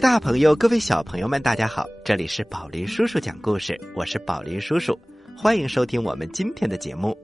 大朋友，各位小朋友们，大家好！这里是宝林叔叔讲故事，我是宝林叔叔，欢迎收听我们今天的节目。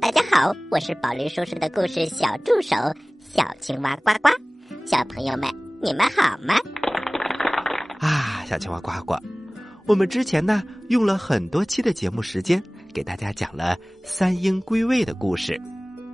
大家好，我是宝林叔叔的故事小助手小青蛙呱呱。小朋友们，你们好吗？啊，小青蛙呱呱，我们之前呢用了很多期的节目时间，给大家讲了三英归位的故事，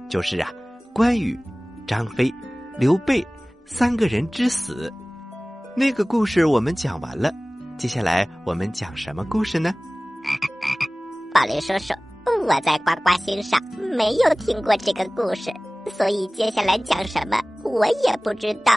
就是啊，关羽、张飞、刘备三个人之死。那个故事我们讲完了，接下来我们讲什么故事呢？宝林叔叔，我在呱呱星上没有听过这个故事，所以接下来讲什么我也不知道。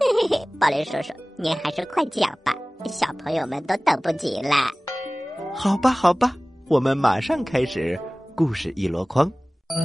嘿嘿嘿，宝林叔叔，您还是快讲吧，小朋友们都等不及了。好吧，好吧，我们马上开始故事一箩筐。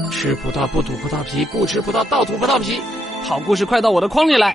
吃葡萄不吐葡萄皮，不吃葡萄倒吐葡萄皮。好故事快到我的筐里来。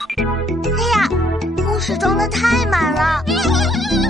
故事装的太满了，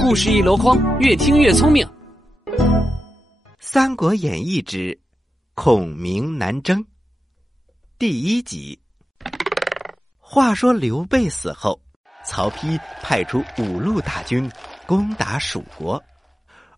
故事一箩筐，越听越聪明。《三国演义之孔明南征》第一集。话说刘备死后，曹丕派出五路大军攻打蜀国，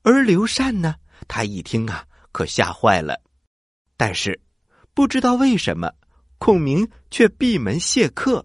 而刘禅呢，他一听啊，可吓坏了。但是不知道为什么，孔明却闭门谢客，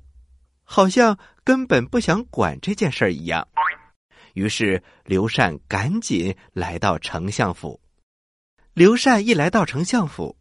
好像。根本不想管这件事儿一样，于是刘禅赶紧来到丞相府。刘禅一来到丞相府，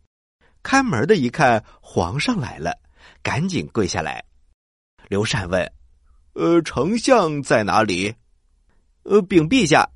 看门的一看皇上来了，赶紧跪下来。刘禅问：“呃，丞相在哪里？”“呃，禀陛下，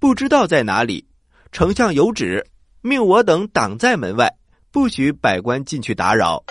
不知道在哪里。丞相有旨，命我等挡在门外，不许百官进去打扰。”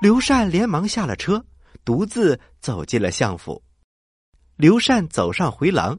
刘禅连忙下了车。独自走进了相府，刘禅走上回廊，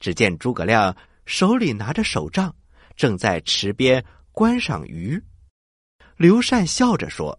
只见诸葛亮手里拿着手杖，正在池边观赏鱼。刘禅笑着说：“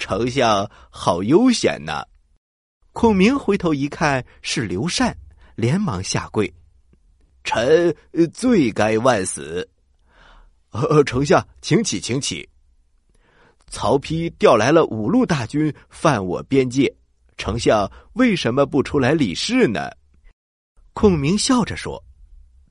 丞相好悠闲呐。”孔明回头一看是刘禅，连忙下跪：“臣罪该万死。”“呃，丞相，请起，请起。”曹丕调来了五路大军，犯我边界，丞相为什么不出来理事呢？孔明笑着说：“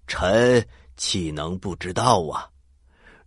臣岂能不知道啊？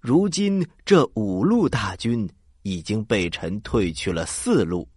如今这五路大军已经被臣退去了四路，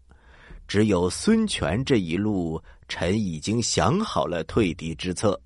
只有孙权这一路，臣已经想好了退敌之策，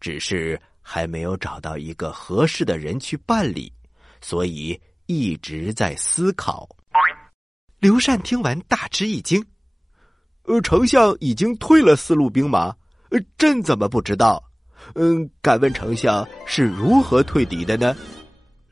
只是还没有找到一个合适的人去办理，所以。”一直在思考。刘禅听完大吃一惊：“呃，丞相已经退了四路兵马，呃，朕怎么不知道？嗯，敢问丞相是如何退敌的呢？”“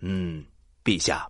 嗯，陛下，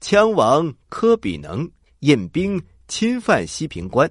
羌王科比能引兵侵犯西平关，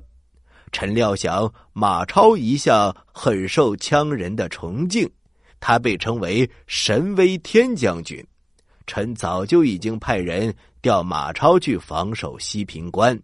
臣料想马超一向很受羌人的崇敬，他被称为神威天将军。”臣早就已经派人调马超去防守西平关，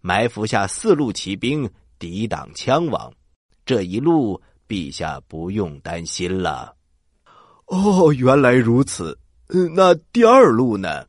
埋伏下四路骑兵抵挡羌王。这一路，陛下不用担心了。哦，原来如此。那第二路呢？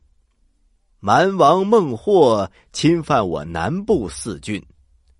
蛮王孟获侵犯我南部四郡，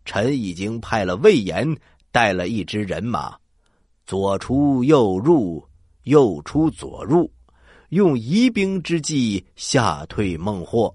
臣已经派了魏延带了一支人马，左出右入，右出左入。用疑兵之计吓退孟获，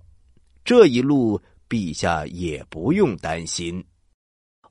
这一路陛下也不用担心。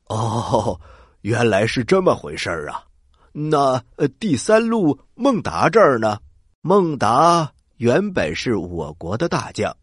哦，原来是这么回事儿啊！那第三路孟达这儿呢？孟达原本是我国的大将，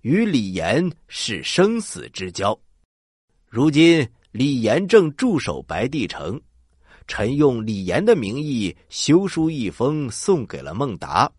与李严是生死之交。如今李严正驻守白帝城，臣用李严的名义修书一封，送给了孟达。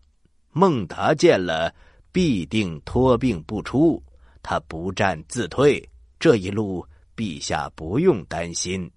孟达见了，必定脱病不出。他不战自退，这一路陛下不用担心。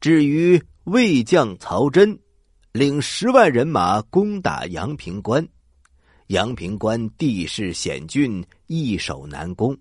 至于魏将曹真，领十万人马攻打阳平关。阳平关地势险峻，易守难攻。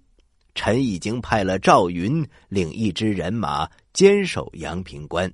臣已经派了赵云领一支人马坚守阳平关。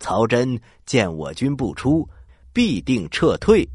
曹真见我军不出，必定撤退。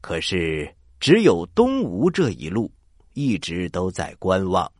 可是，只有东吴这一路一直都在观望。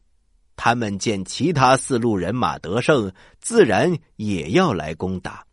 他们见其他四路人马得胜，自然也要来攻打。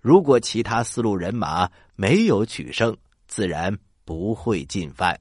如果其他四路人马没有取胜，自然不会进犯。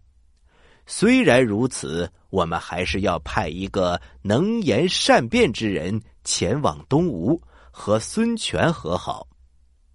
虽然如此，我们还是要派一个能言善辩之人前往东吴和孙权和好。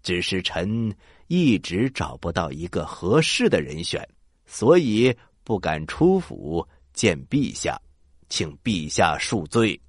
只是臣一直找不到一个合适的人选，所以不敢出府见陛下，请陛下恕罪。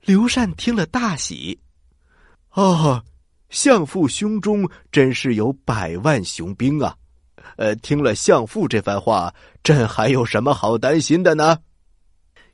刘禅听了大喜，啊，相父胸中真是有百万雄兵啊！呃，听了相父这番话，朕还有什么好担心的呢？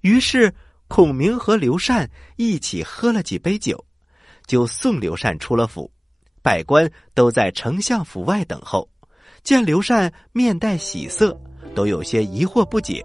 于是孔明和刘禅一起喝了几杯酒，就送刘禅出了府。百官都在丞相府外等候，见刘禅面带喜色，都有些疑惑不解。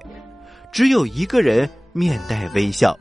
只有一个人面带微笑。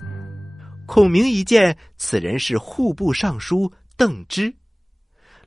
孔明一见此人是户部尚书邓芝。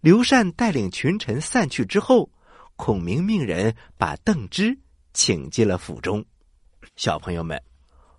刘禅带领群臣散去之后。孔明命人把邓芝请进了府中。小朋友们，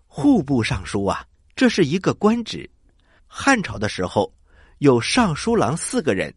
户部尚书啊，这是一个官职。汉朝的时候有尚书郎四个人，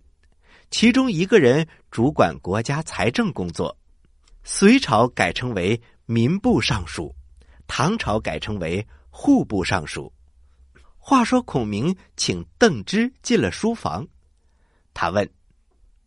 其中一个人主管国家财政工作。隋朝改称为民部尚书，唐朝改称为户部尚书。话说孔明请邓芝进了书房，他问。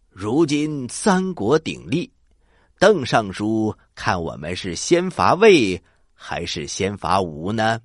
如今三国鼎立，邓尚书看我们是先伐魏还是先伐吴呢？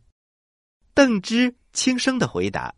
邓芝轻声的回答：“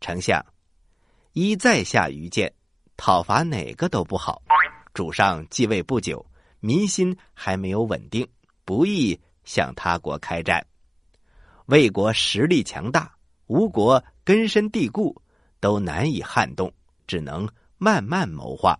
丞相，依在下愚见，讨伐哪个都不好。主上继位不久，民心还没有稳定，不宜向他国开战。魏国实力强大，吴国根深蒂固，都难以撼动，只能。”慢慢谋划，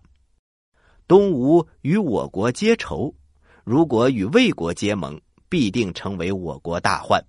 东吴与我国结仇，如果与魏国结盟，必定成为我国大患。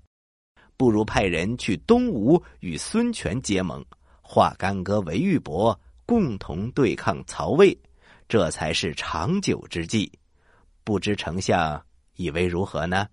不如派人去东吴与孙权结盟，化干戈为玉帛，共同对抗曹魏，这才是长久之计。不知丞相以为如何呢？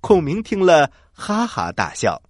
孔明听了，哈哈大笑。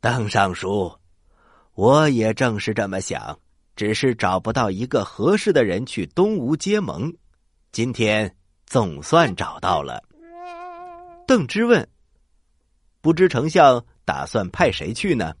邓尚书，我也正是这么想。只是找不到一个合适的人去东吴结盟，今天总算找到了。邓芝问：“不知丞相打算派谁去呢？”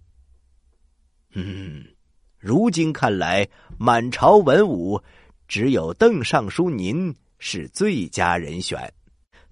嗯，如今看来，满朝文武只有邓尚书您是最佳人选。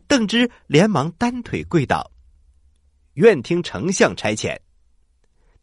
邓芝连忙单腿跪倒，愿听丞相差遣。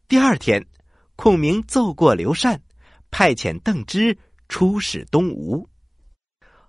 第二天，孔明奏过刘禅。派遣邓芝出使东吴。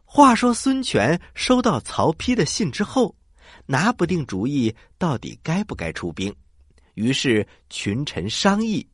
话说孙权收到曹丕的信之后，拿不定主意，到底该不该出兵。于是群臣商议。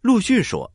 陆逊说：“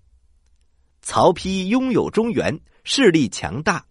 曹丕拥有中原，势力强大，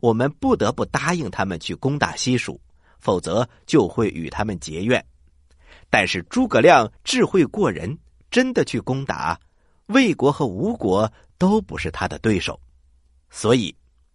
我们不得不答应他们去攻打西蜀，否则就会与他们结怨。但是诸葛亮智慧过人，真的去攻打魏国和吴国。”都不是他的对手，所以，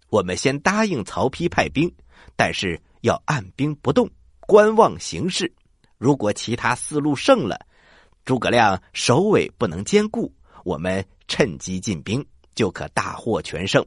我们先答应曹丕派兵，但是要按兵不动，观望形势。如果其他四路胜了，诸葛亮首尾不能兼顾，我们趁机进兵，就可大获全胜；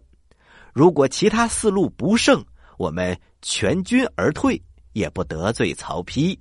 如果其他四路不胜，我们全军而退，也不得罪曹丕。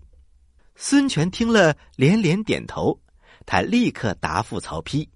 孙权听了，连连点头，他立刻答复曹丕。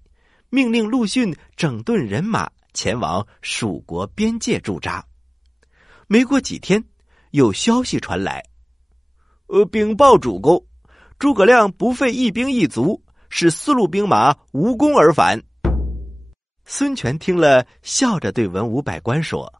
命令陆逊整顿人马，前往蜀国边界驻扎。没过几天，有消息传来，呃，禀报主公，诸葛亮不费一兵一卒，使四路兵马无功而返。孙权听了，笑着对文武百官说：“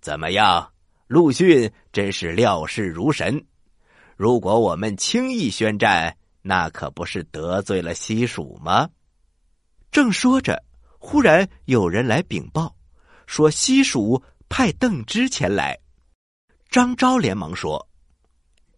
怎么样，陆逊真是料事如神。如果我们轻易宣战，那可不是得罪了西蜀吗？”正说着，忽然有人来禀报，说西蜀派邓芝前来。张昭连忙说：“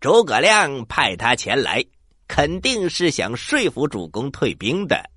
诸葛亮派他前来，肯定是想说服主公退兵的。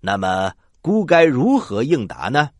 那么，孤该如何应答呢？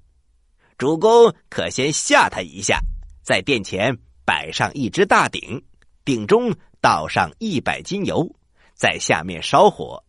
主公可先吓他一下，在殿前摆上一只大鼎，鼎中倒上一百斤油，在下面烧火，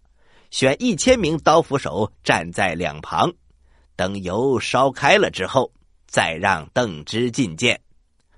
选一千名刀斧手站在两旁，等油烧开了之后，再让邓芝觐见。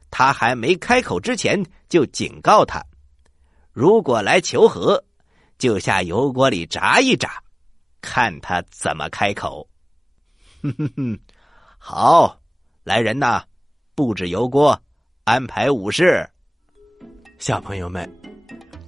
他还没开口之前，就警告他：如果来求和，就下油锅里炸一炸，看他怎么开口。哼哼哼，好，来人呐，布置油锅，安排武士。小朋友们，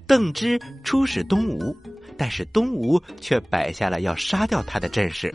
邓芝出使东吴，但是东吴却摆下了要杀掉他的阵势。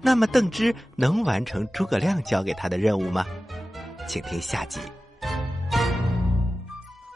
那么，邓芝能完成诸葛亮交给他的任务吗？请听下集。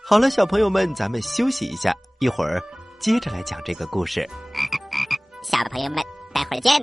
好了，小朋友们，咱们休息一下，一会儿接着来讲这个故事。小朋友们，待会儿见。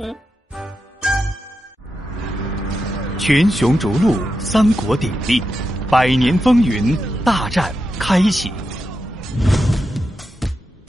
群雄逐鹿，三国鼎立，百年风云，大战开启。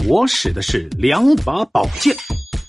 我使的是两把宝剑，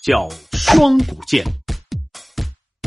叫双股剑。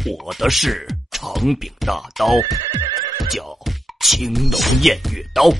我的是长柄大刀，叫青龙偃月刀。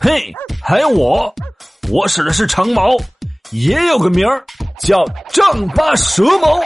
嘿，还有我，我使的是长矛，也有个名儿叫丈八蛇矛。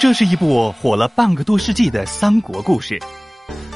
这是一部火了半个多世纪的三国故事，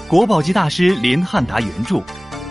国宝级大师林汉达原著，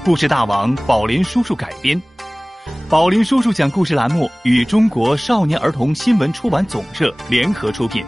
故事大王宝林叔叔改编。宝林叔叔讲故事栏目与中国少年儿童新闻出版总社联合出品，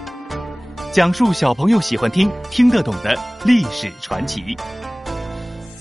讲述小朋友喜欢听、听得懂的历史传奇。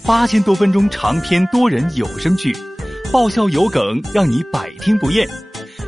八千多分钟长篇多人有声剧，爆笑有梗，让你百听不厌；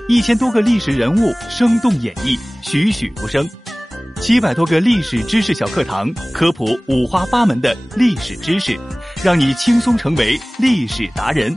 一千多个历史人物生动演绎，栩栩如生；七百多个历史知识小课堂，科普五花八门的历史知识，让你轻松成为历史达人。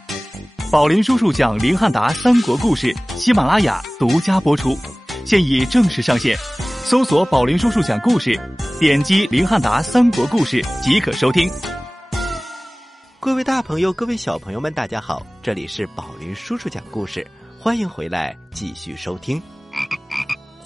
宝林叔叔讲林汉达三国故事，喜马拉雅独家播出，现已正式上线，搜索“宝林叔叔讲故事”，点击林汉达三国故事即可收听。各位大朋友，各位小朋友们，大家好！这里是宝林叔叔讲故事，欢迎回来继续收听。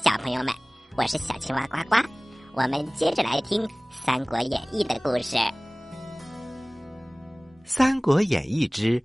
小朋友们，我是小青蛙呱呱，我们接着来听《三国演义》的故事。《三国演义之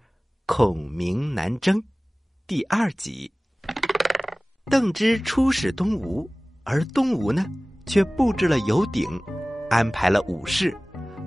孔明南征》第二集。邓芝出使东吴，而东吴呢，却布置了油鼎，安排了武士。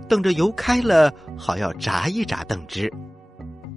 等着油开了，好要炸一炸邓芝。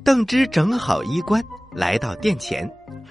邓芝整好衣冠，来到殿前，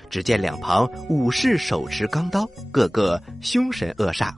只见两旁武士手持钢刀，个个凶神恶煞。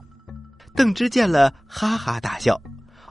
邓芝见了，哈哈大笑，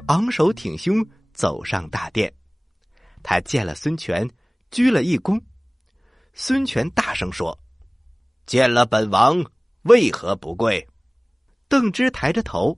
昂首挺胸走上大殿。他见了孙权，鞠了一躬。孙权大声说：“见了本王，为何不跪？”邓芝抬着头：“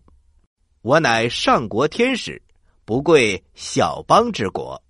我乃上国天使。”不贵小邦之国，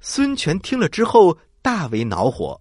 孙权听了之后大为恼火。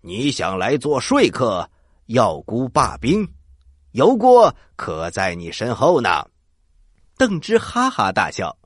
你想来做说客，要孤罢兵，油锅可在你身后呢。邓芝哈哈大笑。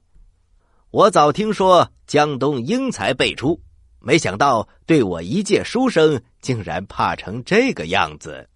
我早听说江东英才辈出，没想到对我一介书生竟然怕成这个样子。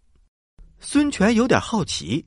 孙权有点好奇，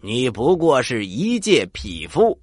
你不过是一介匹夫。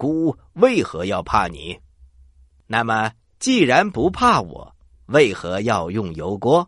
孤为何要怕你？那么既然不怕我，为何要用油锅？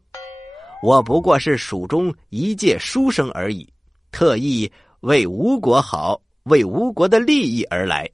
我不过是蜀中一介书生而已，特意为吴国好，为吴国的利益而来，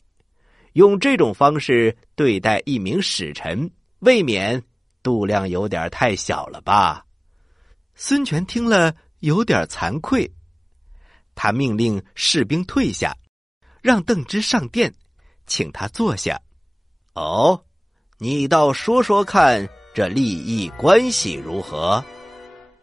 用这种方式对待一名使臣，未免度量有点太小了吧？孙权听了有点惭愧，他命令士兵退下，让邓芝上殿。请他坐下。哦，你倒说说看，这利益关系如何？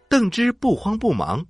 邓芝不慌不忙。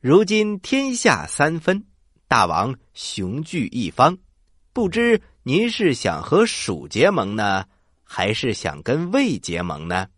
如今天下三分，大王雄踞一方，不知您是想和蜀结盟呢，还是想跟魏结盟呢？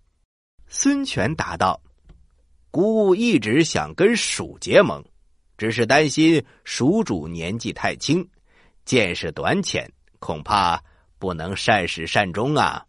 孙权答道：“孤一直想跟蜀结盟，只是担心蜀主年纪太轻。”见识短浅，恐怕不能善始善终啊！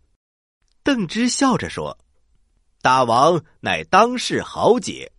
邓芝笑着说：“大王乃当世豪杰，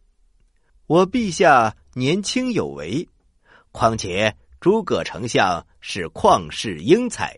我陛下年轻有为，况且诸葛丞相是旷世英才，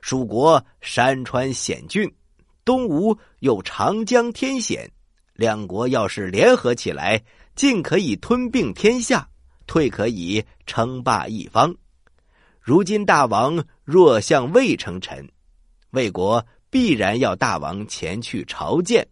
蜀国山川险峻，东吴有长江天险，两国要是联合起来，进可以吞并天下，退可以称霸一方。如今大王若向魏称臣，魏国必然要大王前去朝见，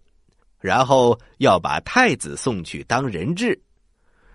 然后要把太子送去当人质。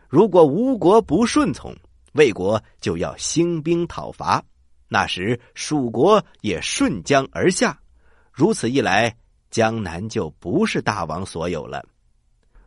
如果吴国不顺从，魏国就要兴兵讨伐。那时蜀国也顺江而下，如此一来，江南就不是大王所有了。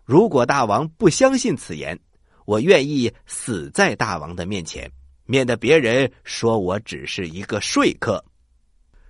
如果大王不相信此言，我愿意死在大王的面前，免得别人说我只是一个说客。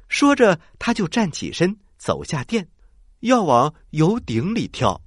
说着，他就站起身，走下殿，要往油鼎里跳。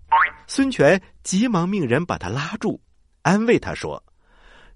孙权急忙命人把他拉住，安慰他说：“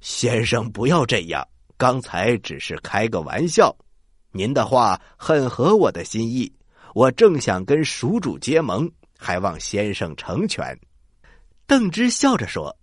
先生不要这样。”刚才只是开个玩笑，您的话很合我的心意。我正想跟蜀主结盟，还望先生成全。邓芝笑着说：“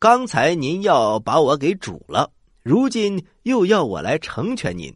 刚才您要把我给煮了，如今又要我来成全您，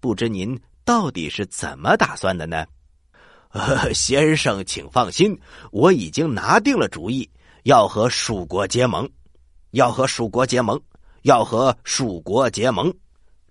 不知您到底是怎么打算的呢？”呃，先生请放心，我已经拿定了主意，要和蜀国结盟，要和蜀国结盟。要和蜀国结盟，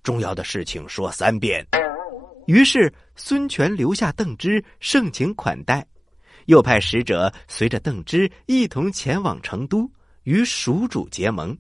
重要的事情说三遍。于是孙权留下邓芝盛情款待，又派使者随着邓芝一同前往成都，与蜀主结盟。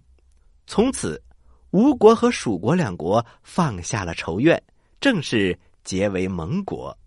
从此，吴国和蜀国两国放下了仇怨，正式结为盟国。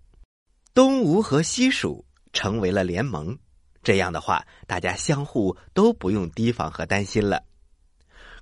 东吴和西蜀成为了联盟，这样的话，大家相互都不用提防和担心了。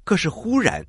可是忽然，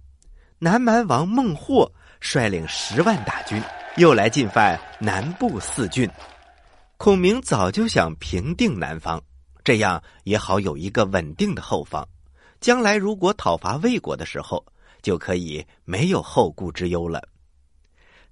南蛮王孟获率领十万大军又来进犯南部四郡。孔明早就想平定南方，这样也好有一个稳定的后方。将来如果讨伐魏国的时候，就可以没有后顾之忧了。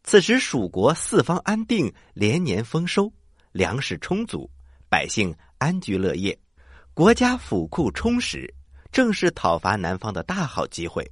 此时蜀国四方安定，连年丰收，粮食充足，百姓安居乐业，国家府库充实。正是讨伐南方的大好机会，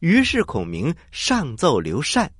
于是孔明上奏刘禅，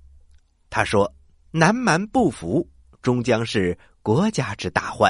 他说：“南蛮不服，终将是国家之大患。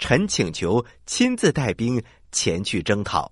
臣请求亲自带兵前去征讨。”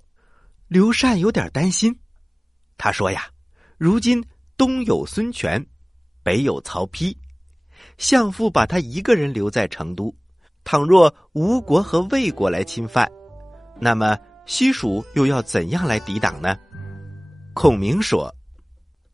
刘禅有点担心，他说：“呀，如今东有孙权，北有曹丕，相父把他一个人留在成都，倘若吴国和魏国来侵犯，那么……”西蜀又要怎样来抵挡呢？孔明说：“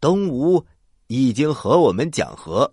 东吴已经和我们讲和，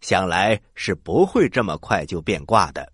想来是不会这么快就变卦的。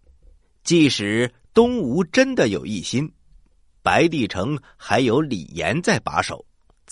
即使东吴真的有异心，白帝城还有李严在把守，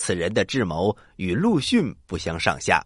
此人的智谋与陆逊不相上下，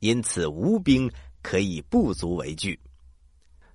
因此吴兵可以不足为惧。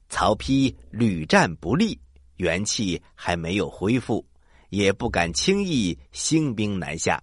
曹丕屡战不利，元气还没有恢复。”也不敢轻易兴兵南下，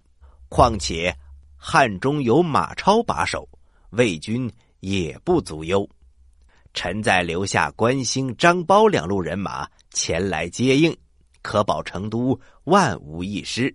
况且汉中有马超把守，魏军也不足忧。臣再留下关兴、张苞两路人马前来接应，可保成都万无一失。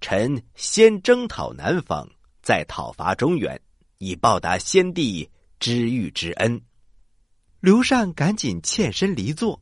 臣先征讨南方，再讨伐中原，以报答先帝知遇之恩。刘禅赶紧欠身离座，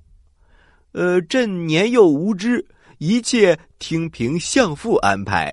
呃，朕年幼无知。一切听凭相父安排。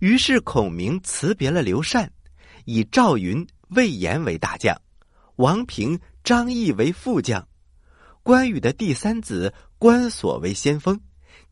于是孔明辞别了刘禅，以赵云、魏延为大将，王平、张翼为副将，关羽的第三子关索为先锋，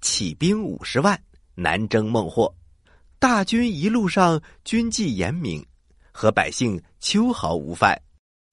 起兵五十万南征孟获。大军一路上军纪严明，和百姓秋毫无犯。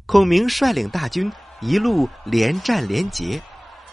孔明率领大军一路连战连捷，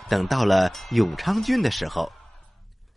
等到了永昌郡的时候。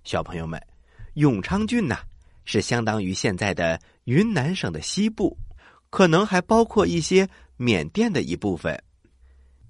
小朋友们，永昌郡呐，是相当于现在的云南省的西部，可能还包括一些缅甸的一部分。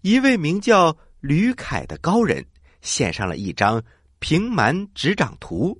一位名叫吕凯的高人献上了一张平蛮执掌图，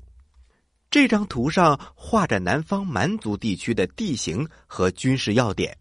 这张图上画着南方蛮族地区的地形和军事要点。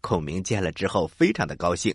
孔明见了之后非常的高兴，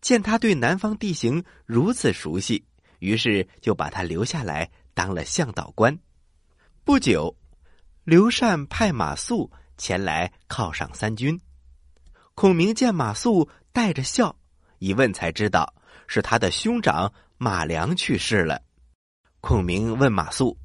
见他对南方地形如此熟悉，于是就把他留下来。当了向导官，不久，刘禅派马谡前来犒赏三军。孔明见马谡带着笑，一问才知道，是他的兄长马良去世了。孔明问马谡：“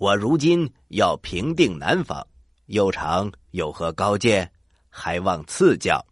我如今要平定南方，右长有何高见？还望赐教。”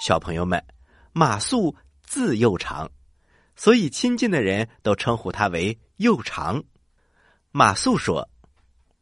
小朋友们，马谡字右长，所以亲近的人都称呼他为右长。马谡说：“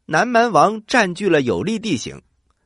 南蛮王占据了有利地形，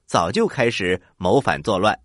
早就开始谋反作乱。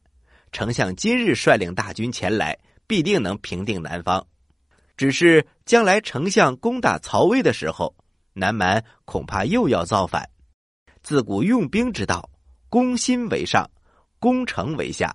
丞相今日率领大军前来，必定能平定南方。只是将来丞相攻打曹魏的时候，南蛮恐怕又要造反。自古用兵之道，攻心为上，攻城为下；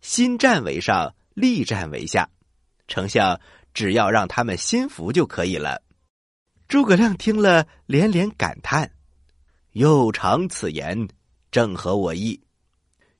心战为上，力战为下。丞相只要让他们心服就可以了。”诸葛亮听了，连连感叹：“又长此言，正合我意。”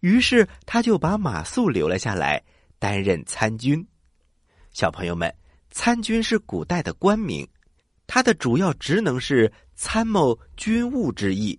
于是他就把马谡留了下来，担任参军。小朋友们，参军是古代的官名，他的主要职能是参谋军务之意，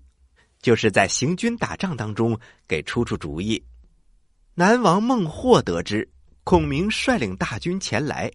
就是在行军打仗当中给出出主意。南王孟获得知孔明率领大军前来，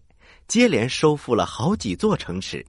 接连收复了好几座城池。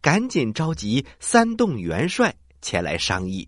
赶紧召集三洞元帅前来商议。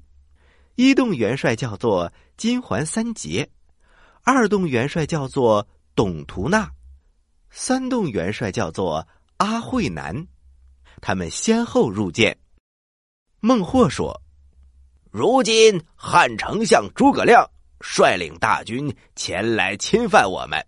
一洞元帅叫做金环三杰，二洞元帅叫做董图纳，三洞元帅叫做阿慧南。他们先后入见。孟获说：“如今汉丞相诸葛亮率领大军前来侵犯我们，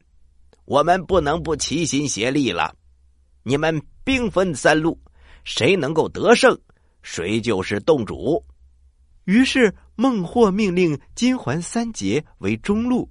我们不能不齐心协力了。你们兵分三路。”谁能够得胜，谁就是洞主。于是孟获命令金环三杰为中路，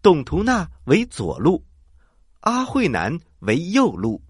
董图纳为左路，阿慧南为右路，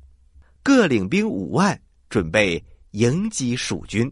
各领兵五万，准备迎击蜀军。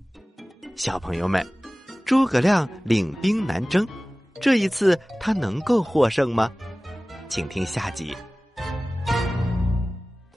小朋友们，诸葛亮领兵南征，这一次他能够获胜吗？请听下集。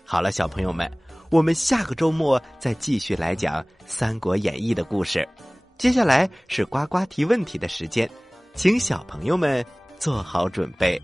好了，小朋友们。我们下个周末再继续来讲《三国演义》的故事。接下来是呱呱提问题的时间，请小朋友们做好准备。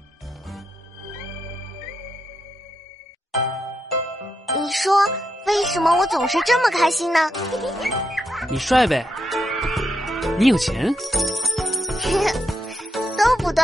你说为什么我总是这么开心呢？你帅呗，你有钱，都不对，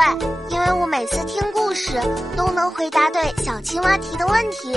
因为我每次听故事都能回答对小青蛙提的问题。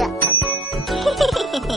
嘿嘿嘿嘿嘿，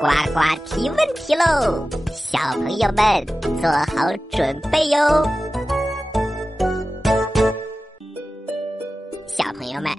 呱呱提问题喽！小朋友们做好准备哟。小朋友们，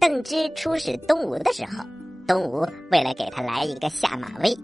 邓芝出使东吴的时候，东吴为了给他来一个下马威，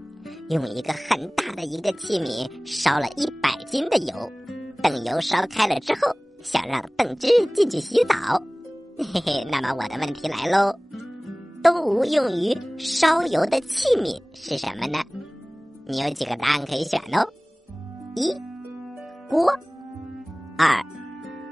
用一个很大的一个器皿烧了一百斤的油，等油烧开了之后，想让邓芝进去洗澡。嘿嘿，那么我的问题来喽。东吴用于烧油的器皿是什么呢？你有几个答案可以选哦：一锅，二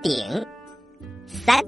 鼎，三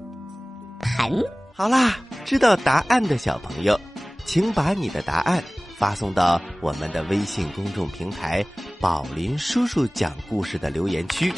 盆。好啦，知道答案的小朋友，请把你的答案发送到我们的微信公众平台“宝林叔叔讲故事”的留言区，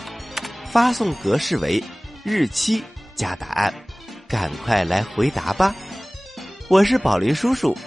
发送格式为日期加答案，赶快来回答吧。我是宝林叔叔，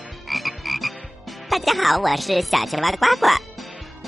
大家好，我是小青蛙的呱呱，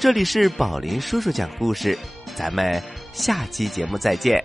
这里是宝林叔叔讲故事，咱们下期节目再见，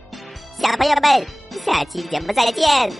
小朋友们，下期节目再见，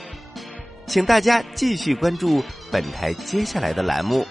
请大家继续关注本台接下来的栏目。